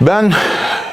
Ben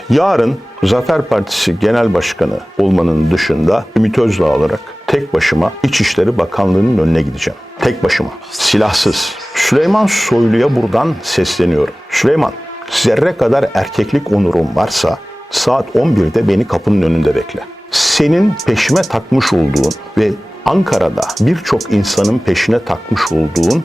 yarın Zafer Partisi Genel Başkanı olmanın dışında Ümit Özdağ olarak tek başıma İçişleri Bakanlığı'nın önüne gideceğim. Tek başıma. Silahsız. Süleyman Soylu'ya buradan sesleniyorum. Süleyman, zerre kadar erkeklik onurum varsa saat 11'de beni kapının önünde bekle. Senin peşime takmış olduğun ve Ankara'da birçok insanın peşine takmış olduğun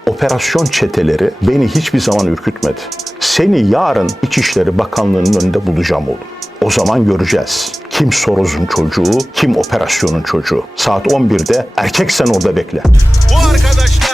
operasyon çeteleri beni hiçbir zaman ürkütmedi. Seni yarın İçişleri Bakanlığı'nın önünde bulacağım oğlum. O zaman göreceğiz. Kim Soros'un çocuğu, kim operasyonun çocuğu. Saat 11'de erkek sen orada bekle. Bu arkadaşlar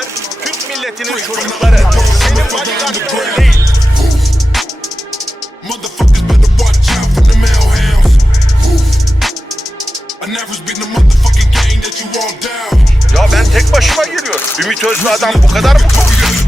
Ya ben tek başıma geliyorum. Ümit Özdağ'dan bu kadar mı?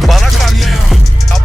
Bana. Ya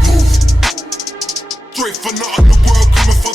Straight from the underworld, coming for